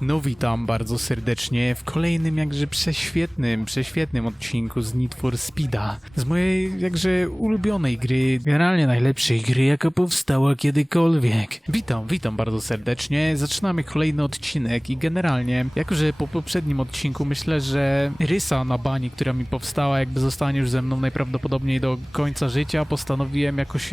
No witam bardzo serdecznie w kolejnym jakże prześwietnym, prześwietnym odcinku z Need for Speeda. Z mojej jakże ulubionej gry, generalnie najlepszej gry, jaka powstała kiedykolwiek. Witam, witam bardzo serdecznie. Zaczynamy kolejny odcinek i generalnie, jako że po poprzednim odcinku myślę, że rysa na bani, która mi powstała, jakby zostanie już ze mną najprawdopodobniej do końca życia, postanowiłem jakoś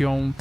ją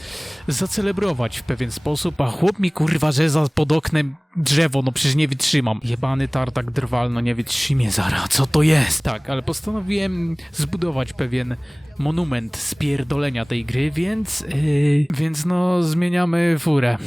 zacelebrować w pewien sposób, a chłop mi kurwa rzeza pod oknem drzewo, no przecież nie wytrzymam. Jebany tartak drwal, no nie wytrzymie zara, co to jest? Tak, ale postanowiłem zbudować pewien monument spierdolenia tej gry, więc... Yy, więc no, zmieniamy furę.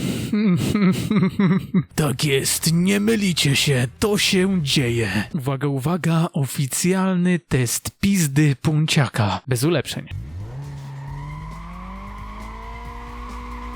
tak jest, nie mylicie się, to się dzieje. Uwaga, uwaga, oficjalny test pizdy punciaka. Bez ulepszeń.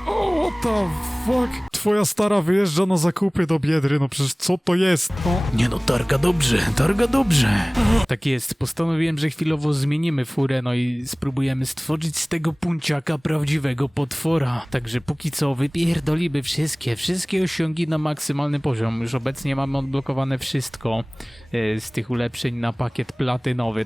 O, what the fuck? Twoja stara wyjeżdża na zakupy do Biedry, no przecież co to jest? No, Nie no, targa dobrze, targa dobrze. Tak jest, postanowiłem, że chwilowo zmienimy furę, no i spróbujemy stworzyć z tego punciaka prawdziwego potwora. Także póki co wypierdolimy wszystkie, wszystkie osiągi na maksymalny poziom. Już obecnie mamy odblokowane wszystko e, z tych ulepszeń na pakiet platynowy,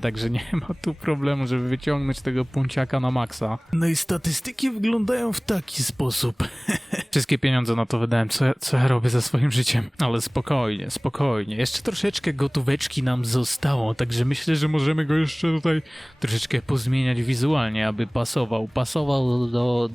także nie ma tu problemu, żeby wyciągnąć tego punciaka na maksa. No i statystyki wyglądają w taki sposób. Wszystkie pieniądze na to wydałem, co ja, co ja robię ze swoim życiem. Ale spokojnie, spokojnie. Jeszcze troszeczkę gotóweczki nam zostało, także myślę, że możemy go jeszcze tutaj troszeczkę pozmieniać wizualnie, aby pasował. Pasował do...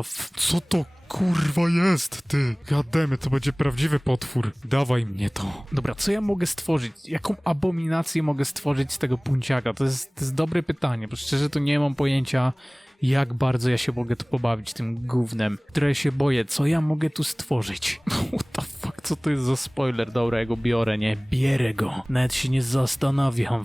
F... co to kurwa jest, ty? Gademy, to będzie prawdziwy potwór. Dawaj mnie to. Dobra, co ja mogę stworzyć? Jaką abominację mogę stworzyć z tego punciaka? To jest, to jest dobre pytanie, bo szczerze to nie mam pojęcia, jak bardzo ja się mogę tu pobawić tym gównem, które się boję. Co ja mogę tu stworzyć? What the co to jest za spoiler? Dobra, ja go biorę, nie? Bierę go. Nawet się nie zastanawiam.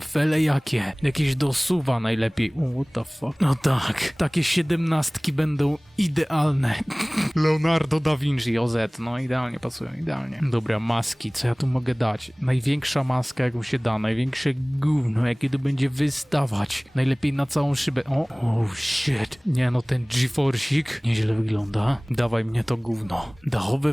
Fele jakie? Jakieś dosuwa najlepiej. What the fuck? No tak, takie siedemnastki będą idealne. Leonardo da Vinci, OZ, no idealnie pasują, idealnie. Dobra, maski, co ja tu mogę dać? Największa maska, jaką się da, największe gówno, jakie tu będzie wystawać. Najlepiej na całą szybę. O, oh shit. Nie no, ten G-Forcik nieźle wygląda. Dawaj mnie to gówno. Dachowe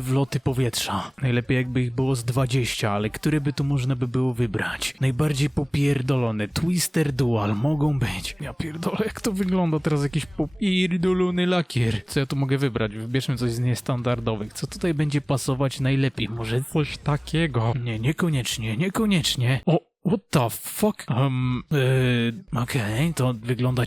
wloty powietrza. Najlepiej jakby ich było z 20, ale które by tu można by było wybrać? Najbardziej popierdolone. Twister Dual mogą być. Ja pierdolę, jak to wygląda teraz jakiś popierdolony lakier. Co ja tu mogę wybrać? Wybierzmy coś z niestandardowych. Co tutaj będzie pasować najlepiej? Może Coś takiego. nie, niekoniecznie, niekoniecznie. O, what the fuck? Um, yy, okej, to wygląda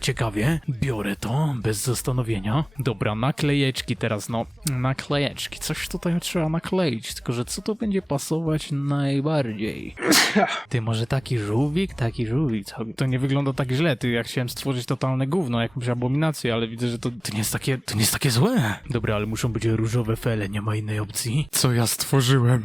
ciekawie. Biorę to, bez zastanowienia. Dobra, naklejeczki teraz, no. Naklejeczki, coś tutaj trzeba nakleić, tylko że co to będzie pasować najbardziej? Ty, może taki żółwik? Taki żółwik? To nie wygląda tak źle, ty, jak chciałem stworzyć totalne gówno, jakąś abominację, ale widzę, że to, to nie jest takie, to nie jest takie złe. Dobra, ale muszą być różowe fele, nie ma innej opcji. Co ja stworzyłem?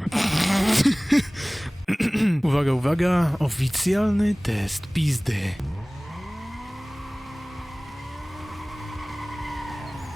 Uwaga, uwaga, oficjalny test pizdy.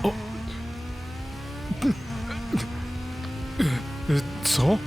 O, Co?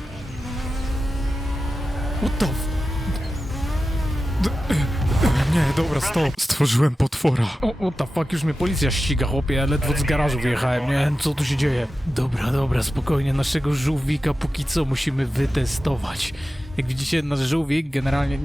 What the. Nie, dobra, stop. Stworzyłem potwora. o, what the fuck, już mnie policja ściga, chłopie, ja ledwo z garażu wyjechałem, nie co tu się dzieje. Dobra, dobra, spokojnie, naszego żółwika póki co musimy wytestować. Jak widzicie, nasz żółwik generalnie...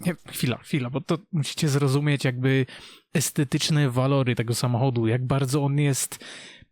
Nie, chwila, chwila, bo to musicie zrozumieć jakby estetyczne walory tego samochodu, jak bardzo on jest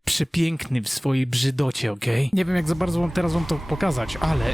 przepiękny w swojej brzydocie, okej? Nie wiem, jak za bardzo wam teraz wam to pokazać, ale...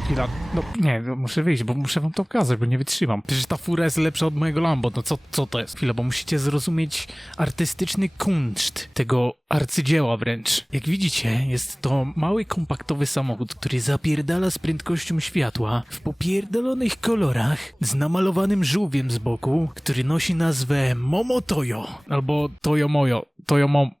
Chwila, no nie, no, muszę wyjść, bo muszę wam to pokazać, bo nie wytrzymam. Przecież ta fura jest lepsza od mojego Lambo, no co, co to jest? Chwila, bo musicie zrozumieć artystyczny kunszt tego arcydzieła wręcz. Jak widzicie, jest to mały, kompaktowy samochód, który zapierdala z prędkością światła w popierdolonych kolorach z namalowanym żółwiem z boku, który nosi nazwę Momo Toyo albo Toyo Moyo, Toyo Mom.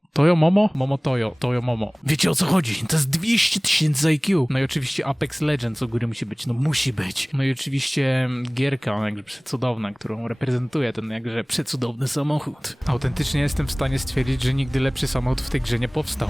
Toyo Momo? Momo Toyo, Toyo Momo. Wiecie o co chodzi? To jest 200 tysięcy IQ. No i oczywiście Apex Legends u góry musi być, no musi być. No i oczywiście gierka, jakże przecudowna, którą reprezentuje ten jakże przecudowny samochód. Autentycznie jestem w stanie stwierdzić, że nigdy lepszy samochód w tej grze nie powstał.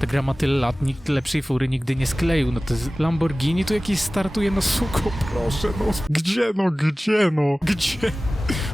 Ta gra ma tyle lat, nikt lepszej fury nigdy nie skleił. No to jest Lamborghini, tu jakiś startuje na suko. Proszę, no. Gdzie, no, gdzie, no? Gdzie?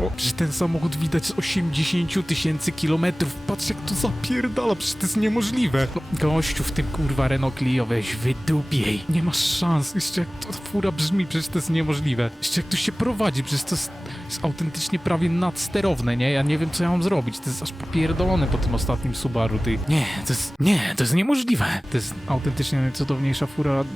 O, przecież ten samochód widać z 80 tysięcy kilometrów. Patrz jak to zapierdala, przecież to jest niemożliwe. No, gościu w tym kurwa Renault Clio, weź wydupiej. Nie masz szans. Jeszcze jak ta fura brzmi, przecież to jest niemożliwe. Jeszcze jak tu się prowadzi, przecież to jest, jest autentycznie prawie nadsterowne, nie? Ja nie wiem co ja mam zrobić. To jest aż popierdolone po tym ostatnim Subaru, ty. Nie, to jest, nie, to jest niemożliwe. To jest autentycznie najcudowniejsza fura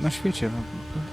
na świecie. No,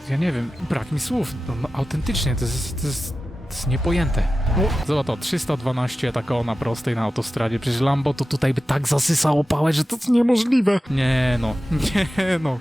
ja nie wiem, brak mi słów. No, no autentycznie, to jest, to jest to jest niepojęte. Zobacz to, 312 tak o na prostej na autostradzie. Przecież Lambo to tutaj by tak zasysało pałę, że to niemożliwe. Nie no, nie no.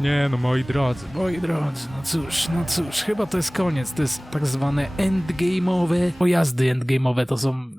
Nie no, moi drodzy, moi drodzy, no cóż, no cóż, chyba to jest koniec, to jest tak zwane endgame'owe pojazdy endgame'owe, to są,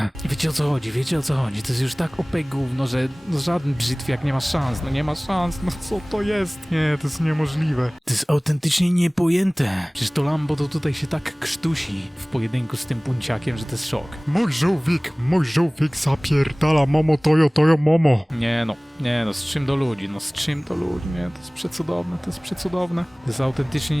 wiecie o co chodzi, wiecie o co chodzi, to jest już tak OP gówno, że no, żaden brzytwiak nie ma szans, no nie ma szans, no co to jest? Nie, to jest niemożliwe. To jest autentycznie niepojęte. Przecież to Lambo to tutaj się tak krztusi w pojedynku z tym punciakiem, że to jest szok. Mój żółwik, mój żółwik zapierdala momo tojo tojo momo. Nie no, nie no, z czym do ludzi, no z czym do ludzi, nie, to jest przecudowne, to jest przecudowne. To jest autentycznie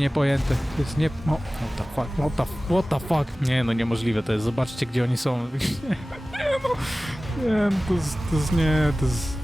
niepojęte, to jest nie... No, what the fuck, what the, what the fuck? Nie no, niemożliwe to jest, zobaczcie gdzie oni są. nie no, nie no, to jest, to jest nie, to jest...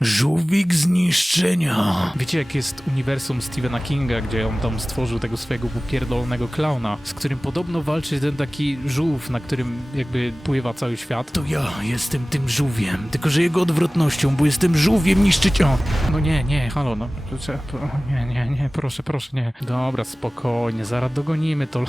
Żółwik zniszczenia. Wiecie, jak jest uniwersum Stephena Kinga, gdzie on tam stworzył tego swojego popierdolonego klauna, z którym podobno walczy ten taki żółw, na którym jakby pływa cały świat? To ja jestem tym żółwiem, tylko że jego odwrotnością, bo jestem żółwiem niszczycią. No nie, nie, halo, no, proszę, pro- nie, nie, nie, proszę, proszę, nie. Dobra, spokojnie, zaraz dogonimy to.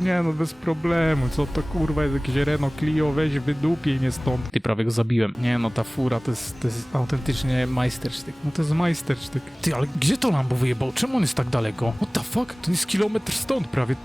Nie no, bez problemu, co to kurwa jest jakieś Renault Clio, weź wydupiej mnie stąd. Ty prawie go zabiłem. Nie no, ta fura to jest, to jest autentycznie majstersztyk. No to jest majstersztyk. Ty, ale gdzie to Lambo wyjebał? Czemu on jest tak daleko? What the fuck? To jest kilometr stąd prawie.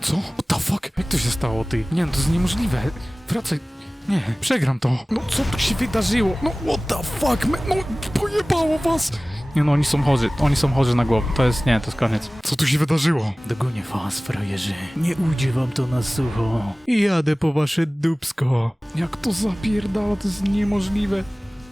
Co? What the fuck? Jak to się stało, ty? Nie no, to jest niemożliwe. Wracaj. Nie, przegram to. No co tu się wydarzyło? No what the fuck? Me- No pojebało was! Nie no, oni są chorzy. Oni są chorzy na głowę. To jest, nie, to jest koniec. Co tu się wydarzyło? Dogonię was, frajerzy. Nie ujdzie wam to na sucho. I jadę po wasze dupsko. Jak to zapierdala, to jest niemożliwe.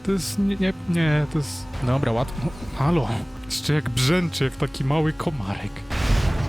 To jest nie, nie, nie, to jest... Dobra, łatwo. Halo. Jeszcze jak brzęczy, jak taki mały kom... Marek.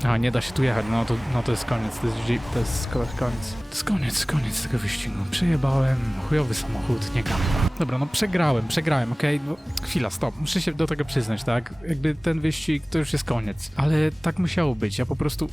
A, nie da się tu jechać, no to, no to jest koniec, to jest, to jest ko- koniec. To jest koniec, koniec tego wyścigu. Przejebałem, chujowy samochód, nie gram. Dobra, no przegrałem, przegrałem, okej? No, chwila, stop, muszę się do tego przyznać, tak? Jakby ten wyścig to już jest koniec. Ale tak musiało być, ja po prostu...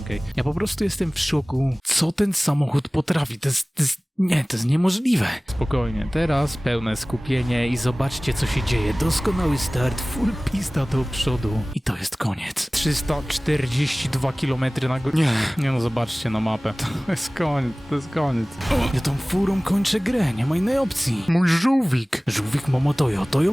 Okej. Ja po prostu jestem w szoku, co ten samochód potrafi. To jest, to jest, nie, to jest niemożliwe. Spokojnie, teraz pełne skupienie i zobaczcie, co się dzieje. Doskonały start, full pista do przodu. I to jest koniec. 342 km na godzinę. Nie. Nie no, zobaczcie na mapę. To jest koniec, to jest koniec. Ja tą furą kończę grę, nie ma innej opcji. Mój żółwik. Żółwik Momo Toyo, Toyo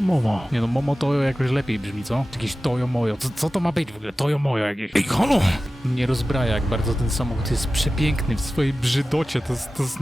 Momo. Nie no, Momo Toyo jakoś lepiej brzmi, co? Jakieś Toyo Mojo. Co, co to ma być w ogóle? Toyo Mojo jakieś. Ej, halo! Nie rozbraja, jak bardzo ten samochód jest przepiękny w swojej Brzydocie, to jest, to jest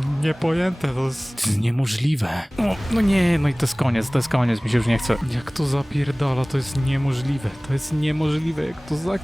niepojęte, to jest... To jest niemożliwe. O, no nie, no i to jest koniec, to jest koniec, mi się już nie chce. Jak to zapierdala, to jest niemożliwe. To jest niemożliwe, jak to za...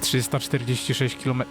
346 km...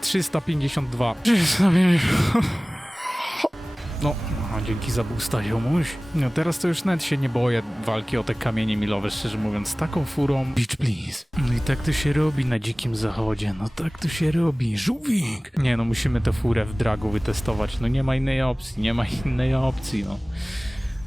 352. 350. No, dzięki za ziomuś. No teraz to już nawet się nie boję walki o te kamienie milowe, szczerze mówiąc. Z taką furą... Beach, please. No i tak to się robi na dzikim zachodzie. No tak to się robi. Żółwik! Nie no, musimy tę furę w dragu wytestować. No nie ma innej opcji, nie ma innej opcji, no.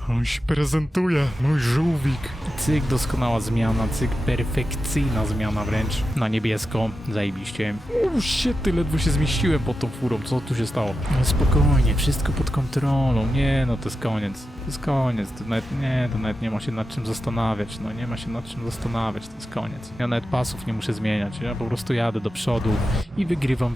On się prezentuje, mój żółwik. Cyk, doskonała zmiana, cyk, perfekcyjna zmiana wręcz. Na niebiesko, zajebiście. Uuu, shit, ty ledwo się zmieściłem pod tą furą, co tu się stało? No spokojnie, wszystko pod kontrolą, nie no, to jest koniec. To jest koniec, to nawet, nie, to nawet nie ma się nad czym zastanawiać, no nie ma się nad czym zastanawiać, to jest koniec. Ja nawet pasów nie muszę zmieniać, ja po prostu jadę do przodu i wygrywam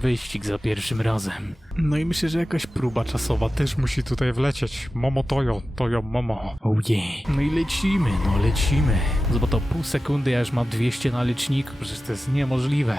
wyścig za pierwszym razem. No i myślę, że jakaś próba czasowa też Musi tutaj wlecieć. Momo tojo, tojo momo. Oh yeah. No i lecimy, no lecimy. Zobacz to pół sekundy, ja już mam 200 na liczniku, przecież to jest niemożliwe.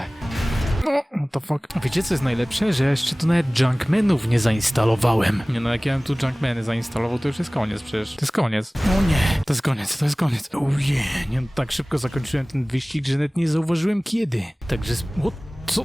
No, the fuck. Wiecie co jest najlepsze? Że jeszcze tu nawet Junkmanów nie zainstalowałem. Nie no, jak ja bym tu Junkmany zainstalował, to już jest koniec przecież. To jest koniec. O nie, to jest koniec, to jest koniec. Oh yeah. Nie no, tak szybko zakończyłem ten wyścig, że nawet nie zauważyłem kiedy. Także... What? Co?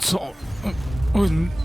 Co?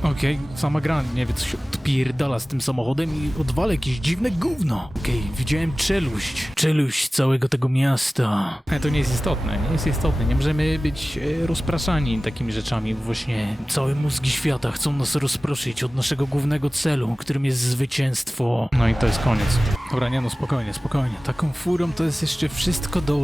Okej, sama gra nie wie co się odpierdala z tym samochodem i odwala jakieś dziwne gówno. Okej, widziałem czeluść. Czeluść całego tego miasta. Ale to nie jest istotne, nie jest istotne. Nie możemy być e, rozpraszani takimi rzeczami. Właśnie całe mózgi świata chcą nas rozproszyć od naszego głównego celu, którym jest zwycięstwo. No i to jest koniec. Dobra, nie no, spokojnie, spokojnie. Taką furą to jest jeszcze wszystko do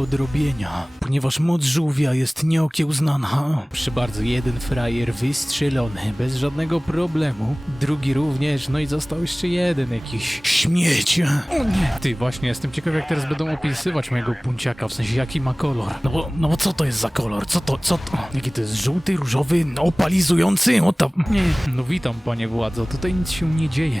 odrobienia. Ponieważ moc żółwia jest nieokiełznana. Proszę bardzo, jeden frajer wystrzelony, bez żadnego problemu. Drugi również, no i został jeszcze jeden jakiś śmieć. O nie! Ty, właśnie, jestem ciekaw jak teraz będą opisywać mojego punciaka, w sensie jaki ma kolor. No bo, no bo co to jest za kolor? Co to, co to? Jaki to jest żółty, różowy, opalizujący? O tam... Nie. No witam, panie władzo, tutaj nic się nie dzieje.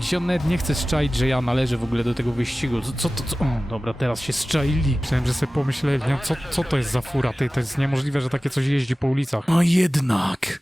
Dzisiaj on nawet nie chce szczaić, że ja należę w ogóle do tego wyścigu. Co, co to, co? O, dobra, teraz się szczaili. Myślałem, że sobie pomyśleli, no co, co to jest za fura? Ty, to jest niemożliwe, że takie coś jeździ po ulicach. A jednak...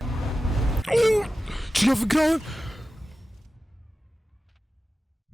Czy ja wygrałem?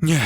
Nie.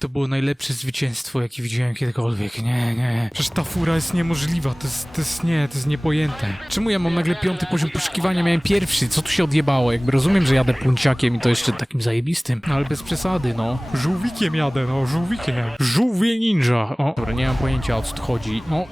To było najlepsze zwycięstwo, jakie widziałem kiedykolwiek. Nie, nie. Przecież ta fura jest niemożliwa, to jest, to jest nie, to jest niepojęte. Czemu ja mam nagle piąty poziom poszukiwania? Miałem pierwszy. Co tu się odjebało? Jakby rozumiem, że jadę punciakiem i to jeszcze takim zajebistym, ale bez przesady, no. Żółwikiem jadę, no, żółwikiem. Żółwie ninja. O, dobra, nie mam pojęcia o co tu chodzi. O,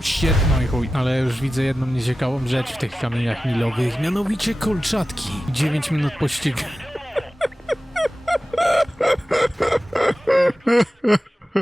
no i chuj. Ale już widzę jedną nieciekawą rzecz w tych kamieniach milowych, mianowicie kolczatki. 9 minut pościgu.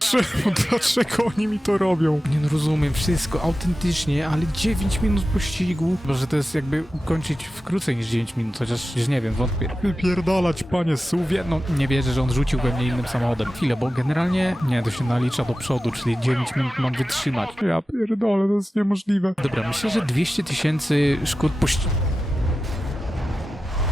Czemu, dlaczego oni mi to robią? Nie no, rozumiem wszystko, autentycznie, ale 9 minut pościgu. Może to jest jakby ukończyć w krócej niż 9 minut, chociaż chociaż nie wiem, wątpię. Wypierdalać, panie suwie. No, nie wierzę, że on rzucił we mnie innym samochodem. Chwilę, bo generalnie nie, to się nalicza do przodu, czyli 9 minut mam wytrzymać. Ja pierdolę, to jest niemożliwe. Dobra, myślę, że 200 tysięcy szkód pości...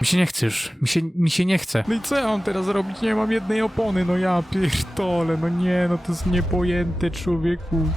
Mi się nie chce już, mi się, mi się nie chce. No i co ja mam teraz robić? Nie mam jednej opony, no ja pierdolę, no nie, no to jest niepojęte, człowieku.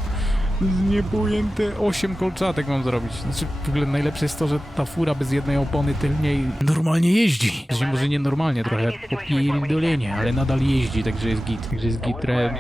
Niepojęte. Osiem kolczatek mam zrobić. Znaczy, w ogóle najlepsze jest to, że ta fura bez jednej opony tylniej normalnie jeździ. Znaczy, może nie normalnie, trochę popierdolenie, ale nadal jeździ, także jest git. Także jest git,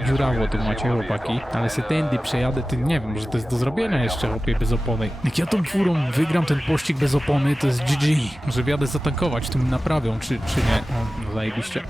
dziurawo tu macie, chłopaki. Ale se tędy przejadę, ty nie wiem, może to jest do zrobienia jeszcze, chłopie, bez opony. Jak ja tą furą wygram ten pościg bez opony, to jest GG. Może wjadę zatankować, tu mi naprawią, czy, czy nie. O, no zajebiście.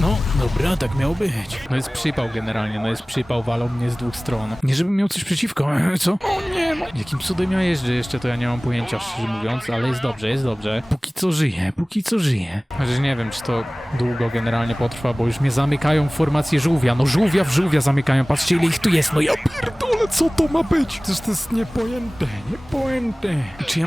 No, dobra, tak miał być. No jest przypał generalnie, no jest przypał, walą mnie z dwóch stron. Nie żebym miał coś przeciwko, e, co? O nie, no. Jakim cudem ja jeżdżę jeszcze, to ja nie mam pojęcia, szczerze mówiąc, ale jest dobrze, jest dobrze. Póki co żyję, póki co żyję. Chociaż nie wiem, czy to długo generalnie potrwa, bo już mnie zamykają w formację żółwia. No żółwia w żółwia zamykają, patrzcie ile ich tu jest, no ja pierdolę, co to ma być? Przecież to jest niepojęte, niepojęte. Czy ja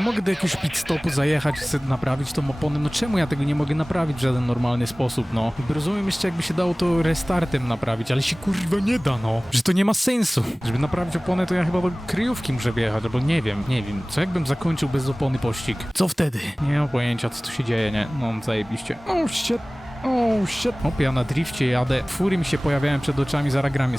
mogę do jakiegoś pit stopu zajechać, chcę naprawić tą oponę? No czemu ja tego nie mogę naprawić w żaden normalny sposób, no? Jakby rozumiem jeszcze jakby się dało to restartem naprawić, ale się kurwa nie da, no. Że to nie ma sensu. Żeby naprawić oponę, to ja chyba do kryjówki muszę wjechać, albo nie wiem, nie wiem. Co jakbym zakończył bez opony pościg? Co wtedy? Nie mam pojęcia, co tu się dzieje, nie? No, zajebiście. Oh shit, oh shit. Opie, ja na drifcie jadę, fury mi się pojawiają przed oczami, zaraz gra mnie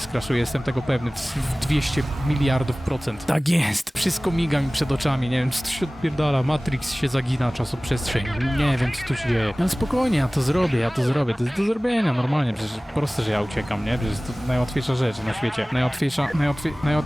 skraszuje, jestem tego pewny, w, w 200 miliardów procent. Tak jest, wszystko miga mi przed oczami, nie wiem, co tu się odpierdala, Matrix się zagina, czasoprzestrzeń, nie wiem, co tu się dzieje. Ale spokojnie, ja to zrobię, ja to zrobię, to jest do zrobienia, normalnie, przecież proste, że ja uciekam, nie? Przecież to najłatwiejsza rzecz na świecie, najłatwiejsza, najłatwiej, najłat...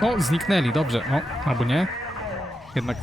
O, zniknęli, dobrze, no, albo nie? Jednak...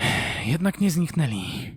Jednak nie zniknęli.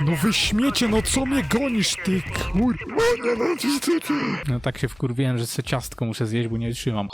No wy śmiecie, no co mnie gonisz, ty cię. No tak się wkurwiłem, że se ciastko muszę zjeść, bo nie trzymam.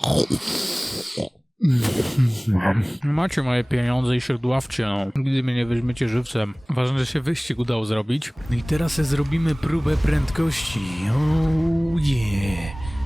Macie moje pieniądze i się dławcie, no. Gdy mnie nie weźmiecie żywcem. Ważne, że się wyścig udało zrobić. No i teraz zrobimy próbę prędkości. Oh yeah.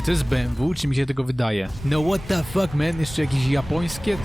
Czy to jest BMW, czy mi się tego wydaje? No what the fuck, man? Jeszcze jakieś japońskie?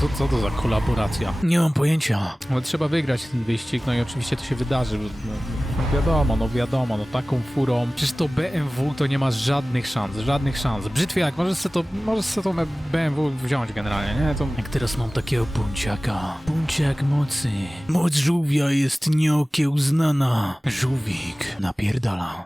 Co, co to za kolaboracja? Nie mam pojęcia. Ale trzeba wygrać ten wyścig, no i oczywiście to się wydarzy. bo, No, no wiadomo, no wiadomo, no taką furą. Przecież to BMW to nie ma żadnych szans, żadnych szans. Brzytwiak, możesz sobie to, możesz sobie to BMW wziąć generalnie, nie? To... Jak teraz mam takiego punciaka. Punciak mocy. Moc żółwia jest nieokiełznana. Żółwik napierdala.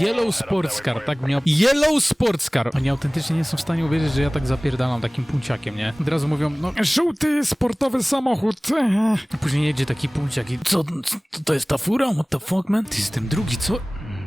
Yellow sports car. Yellow Sports Car, tak miał. Yellow Sports Car! Oni autentycznie nie są w stanie uwierzyć, że ja tak zapierdalam takim punciakiem, nie? Od razu mówią, no Żółty sportowy samochód. a później jedzie taki punciak i co, co to jest ta fura? What the fuck, man? Ty jestem drugi, co?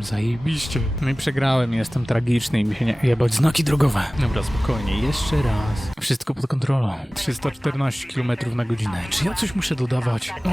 Zajebiście. No i przegrałem, jestem tragiczny i mi się nie... Jebać znaki drogowe. Dobra, spokojnie, jeszcze raz. Wszystko pod kontrolą. 314 km na godzinę. Czy ja coś muszę dodawać? O,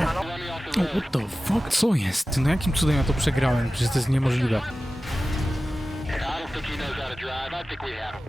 o, what the fuck? Co jest? No jakim cudem ja to przegrałem? Przecież to jest niemożliwe.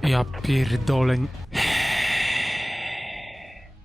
Ja pierdolę.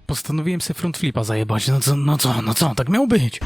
Postanowiłem se front flipa zajebać. No co, no co, no co, tak miał być.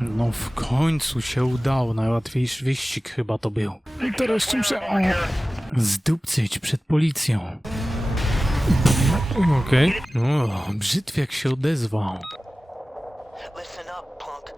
No w końcu się udało. Najłatwiejszy wyścig chyba to był. I teraz czym się... O, zdupcyć przed policją. Okej. O, brzytwiak się odezwał. Listen up, punk.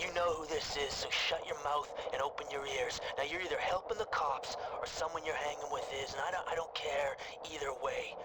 You know who this is, so shut your mouth and open your ears. Now you're either helping the cops or someone you're hanging with is, and I don't, I don't care either way.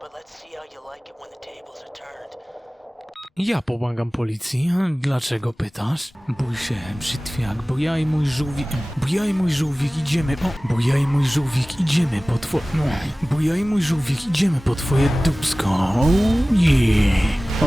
But let's see how you like it when the tables are turned. Ja pomagam policji. Dlaczego pytasz? Bój się, bo ja i mój żółwik... Bo ja i mój żółwik idziemy... Bo ja i mój żółwik idziemy po two... No. Bo ja i mój żółwik idziemy po twoje dubsko. Oh, yeah. O,